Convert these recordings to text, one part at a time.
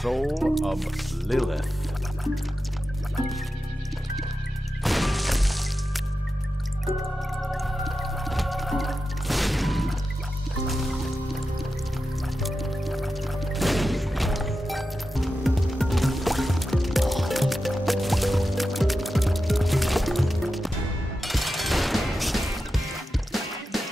Soul of Lilith.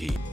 Are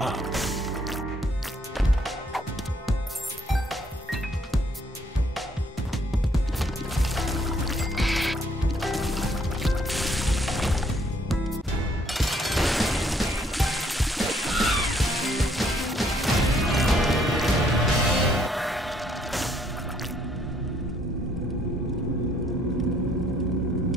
up.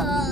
う。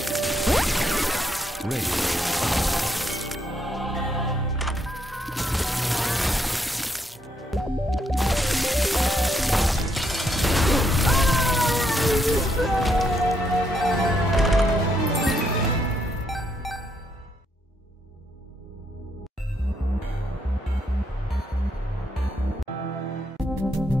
Bye.